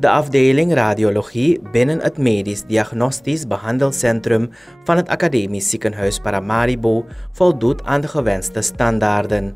De afdeling radiologie binnen het Medisch Diagnostisch Behandelcentrum van het Academisch Ziekenhuis Paramaribo voldoet aan de gewenste standaarden.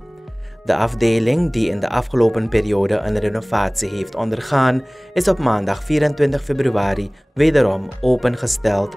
De afdeling, die in de afgelopen periode een renovatie heeft ondergaan, is op maandag 24 februari wederom opengesteld.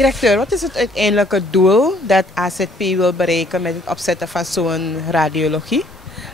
Directeur, wat is het uiteindelijke doel dat AZP wil bereiken met het opzetten van zo'n radiologie?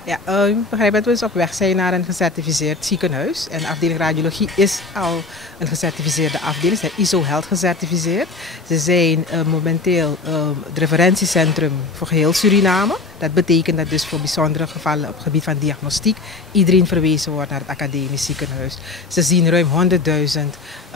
Ja, uh, ik begrijp dat we dus op weg zijn naar een gecertificeerd ziekenhuis. En de afdeling radiologie is al een gecertificeerde afdeling. Ze zijn ISO Health gecertificeerd. Ze zijn uh, momenteel uh, het referentiecentrum voor geheel Suriname. Dat betekent dat dus voor bijzondere gevallen op het gebied van diagnostiek iedereen verwezen wordt naar het academisch ziekenhuis. Ze zien ruim 100.000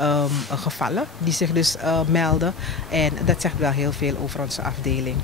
um, gevallen die zich dus melden. En dat zegt wel heel veel over onze afdeling.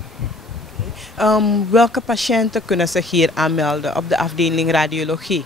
Um, welke patiënten kunnen zich hier aanmelden op de afdeling radiologie?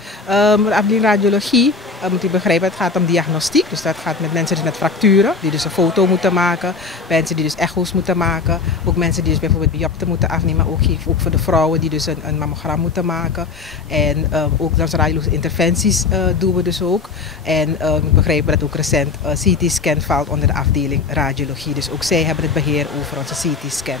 Um, de afdeling radiologie, uh, moet u begrijpen, het gaat om diagnostiek. Dus dat gaat met mensen dus met fracturen, die dus een foto moeten maken. Mensen die dus echo's moeten maken. Ook mensen die dus bijvoorbeeld biopten moeten afnemen. Ook, ook voor de vrouwen die dus een, een mammogram moeten maken. En uh, ook dat radiologische interventies uh, doen we dus ook. En uh, ik begrijp dat ook recent CT-scan valt onder de afdeling radiologie. Dus ook zij hebben het beheer over onze CT-scan.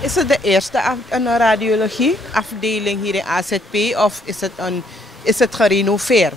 Is het de eerste een radiologie afdeling hier in AZP of is het, een, is het gerenoveerd?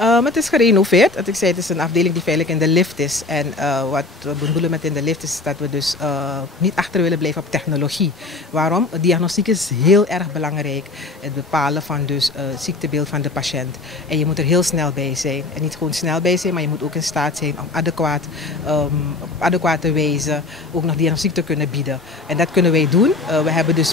Um, het is gerenoveerd. Ik zei, het is een afdeling die veilig in de lift is. En uh, wat we bedoelen met in de lift is dat we dus uh, niet achter willen blijven op technologie. Waarom? Diagnostiek is heel erg belangrijk. Het bepalen van dus uh, ziektebeeld van de patiënt. En je moet er heel snel bij zijn. En niet gewoon snel bij zijn, maar je moet ook in staat zijn om adequaat, um, op adequate wijze ook nog diagnostiek te kunnen bieden. En dat kunnen wij doen. we hebben dus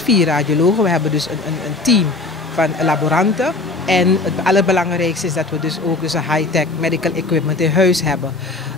vier radiologen. We hebben dus een, een, een team van laboranten. En het allerbelangrijkste is dat we dus ook dus een high-tech medical equipment in huis hebben.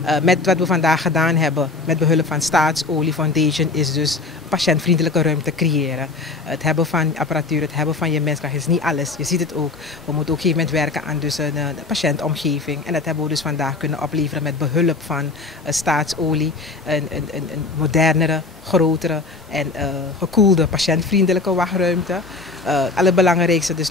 Uh, met wat we vandaag gedaan hebben, met behulp van Staatsolie Foundation, is dus patiëntvriendelijke ruimte creëren. Het hebben van apparatuur, het hebben van je menskracht is niet alles. Je ziet het ook. We moeten ook een gegeven moment werken aan dus een, patiëntomgeving. En dat hebben we dus vandaag kunnen opleveren met behulp van uh, Staatsolie. Een, een, een, modernere, grotere en uh, gekoelde patiëntvriendelijke wachtruimte. Uh, het allerbelangrijkste dus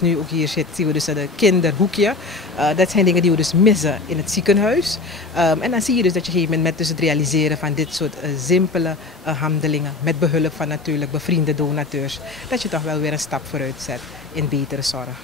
nu ook hier zit, zien we dus een kinderhoekje. Uh, dat zijn dingen die we dus missen in het ziekenhuis. Um, en dan zie je dus dat je op een gegeven moment met dus het realiseren van dit soort simpele handelingen, met behulp van natuurlijk bevriende donateurs, dat je toch wel weer een stap vooruit zet in betere zorg.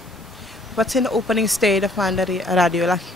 Wat zijn de openingstijden van de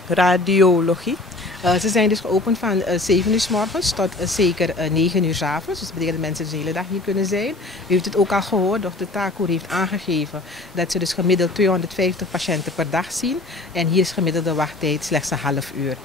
radiologie? Ze zijn dus geopend van uh, 7 uur s morgens tot uh, zeker 9 uur s avonds. Dus dat betekent dat mensen dus de hele dag hier kunnen zijn. U heeft het ook al gehoord, dokter Takoer heeft aangegeven dat ze dus gemiddeld 250 patiënten per dag zien. En hier is gemiddelde wachttijd slechts een half uur.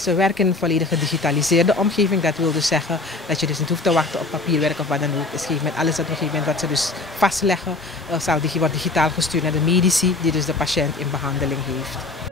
ze werken in een volledig gedigitaliseerde omgeving. Dat wil dus zeggen dat je dus niet hoeft te wachten op papierwerk of wat dan ook. Dus met alles op een gegeven moment wat ze dus vastleggen, zal wordt digitaal gestuurd naar de medici die dus de patiënt in behandeling heeft.